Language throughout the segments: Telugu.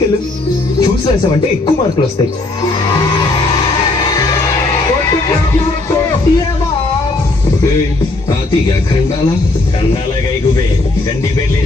తీసుకెళ్ళు. చూసి రాసావంటే ఎక్కువ మార్కులు వస్తాయి. రాతిగా ఖండాలా? ఖండాలా గైకుబే గండి పెళ్ళి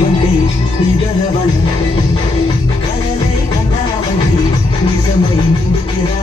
ఉన్నావంటే నిదరవన కలలే కన్నావంటే నిజమై ముందుకిరా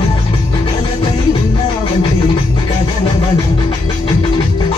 కలపై ఉన్నావంటే కథలవన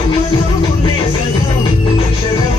అమ్మలో ఉండే సగం లక్షణం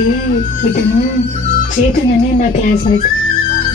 అది ఇతను చేతుననే నా క్లాస్మేట్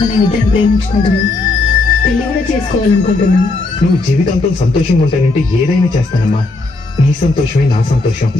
మనం ఇద్దరం ప్రేమించుకుంటున్నాం. పెళ్ళి కూడా చేసుకోవాలనుకుంటున్నాం. నువ్వు జీవితాంతం సంతోషంగా ఉంటానంటే ఏదైనా చేస్తానమ్మా. నీ సంతోషమే నా సంతోషం.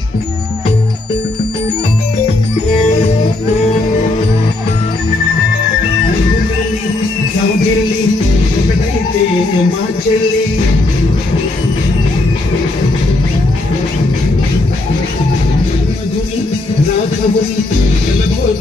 రాఘవుని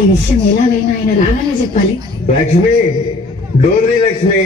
ఈ విషయం ఎలాగైనా ఆయన రాగానే చెప్పాలి? లక్ష్మి డోర్ది లక్ష్మి.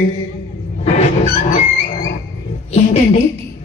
ఏంటండి?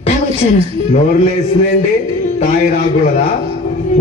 తాగొచ్చారా? నోరు లేస్తుందండి తాగి రాకూడదా?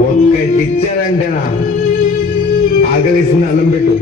ఒక్కటి ఇచ్చానంటేనా ఆకలిస్తుంది అన్నం పెట్టు.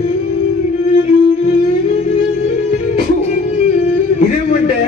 ఇదేమంటే?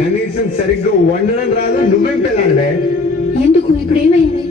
కనీసం సరిగ్గా వండడం రాదు నువ్వేం పెళ్ళాడే ఎందుకు? ఇప్పుడు ఏమైంది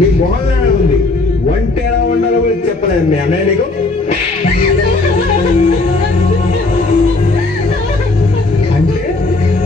నీ మొహంలోనే ఉంది. వంట ఎలా వండాలో కూడా చెప్పలేదు మీ అన్నయ్య నీకు? అంటే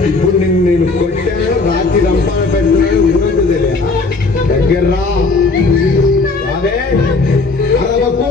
ఇప్పుడు నిన్ను నేను కొట్టాను రాత్రి రంపాన పెడుతున్నాను ఊరంతా తెలియదా? దగ్గర రా. అరవకు.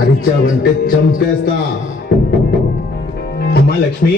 అరిచావంటే చంపేస్తా. అమ్మా లక్ష్మి.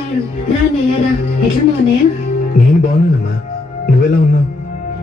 ఇదేనా రాడు రా అన్నయ్య? రా ఎట్లున్నావు అన్నయ్య నేను బాగున్నానమ్మా. నువ్వెలా ఉన్నావు?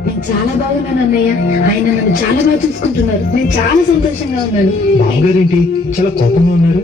నేను చాలా బాగున్నాను అన్నయ్య. ఆయన నన్ను చాలా బాగా చూసుకుంటున్నారు. నేను చాలా సంతోషంగా ఉన్నాను. బావగారేంటి చాలా కోపంగా ఉన్నారు.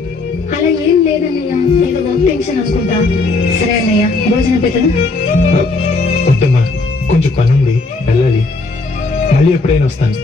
అలా ఏం లేదన్నయ్య. ఏదో వర్క్ టెన్షన్ అనుకుంటా. సరే అన్నయ్య భోజనం పెట్టను? వద్దమ్మా. కొంచెం పని ఉంది వెళ్ళాలి. మళ్ళీ ఎప్పుడైనా వస్తాను.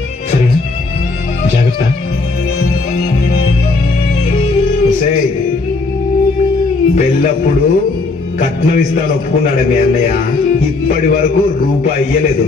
పెళ్ళప్పుడు కట్నం ఇస్తాను ఒప్పుకున్నాడు మీ అన్నయ్య. ఇప్పటి వరకు రూపాయి ఇయ్యలేదు.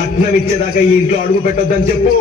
కట్నం ఇచ్చేదాకా ఈ ఇంట్లో అడుగు పెట్టొద్దని చెప్పు.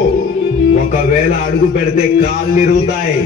ఒకవేళ అడుగు పెడితే కాళ్ళు ఇరుగుతాయి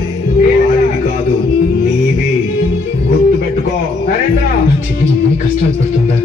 వాడివి కాదు నీవి. గుర్తు పెట్టుకో. చెల్లి కష్టాలు పడుతుందా?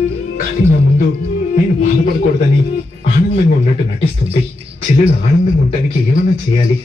కానీ నా ముందు నేను బాధపడకూడదని ఆనందంగా ఉన్నట్టు నటిస్తుంది. చెల్లెలు ఆనందంగా ఉండటానికి ఏమన్నా చేయాలి?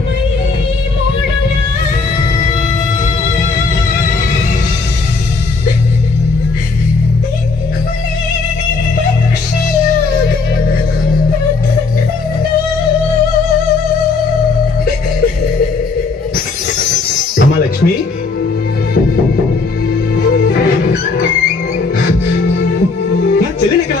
నా చెల్లెలెక్కడ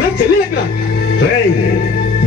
నా చెల్లెలెక్కడ రేయ్,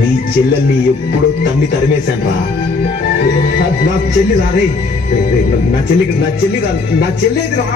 నీ చెల్లెల్ని ఎప్పుడో తన్ని తరిమేశాను రా నా చెల్లి రా రే నా చెల్లి నా చెల్లి రా నా చెల్లేది రా.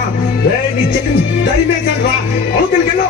రేయ్, నీ చెల్లిని తరిమేశాను రా అవతలికెళ్ళు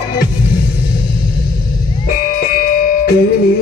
తల్లి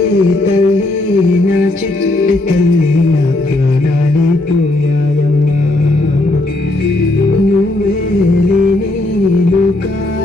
తల్లి నా చిట్టి తల్లి నా ప్రాణాలే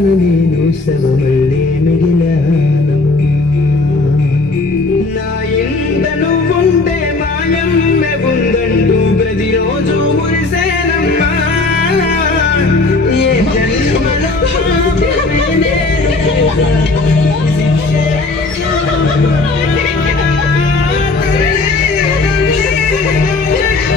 లోకాన నేను శవమల్లే మిగిలానమ్మా. నా ఇంట నువ్వుంటే మాయమ్మె ఉందంటూ ప్రతిరోజు మురిసేనమ్మా. ఏ జన్మలో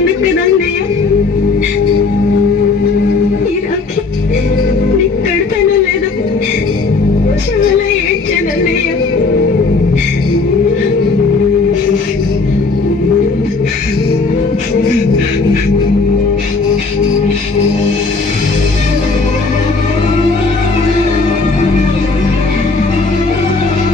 రాఖీ పండుగ కదా అన్నయ్య ఈ రాఖీ నీకు కడతానో లేదో చాలా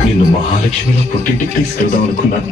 నిన్ను మహాలక్ష్మిలో పుట్టింటికి తీసుకెళ్దాం అనుకున్నాను.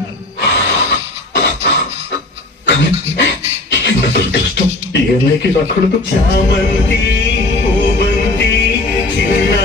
దురదృష్టం ఏర్లేకి రాకూడదు చామంతి చిన్నా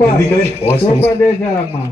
సూపర్ సూపర్ చేశారమ్మా.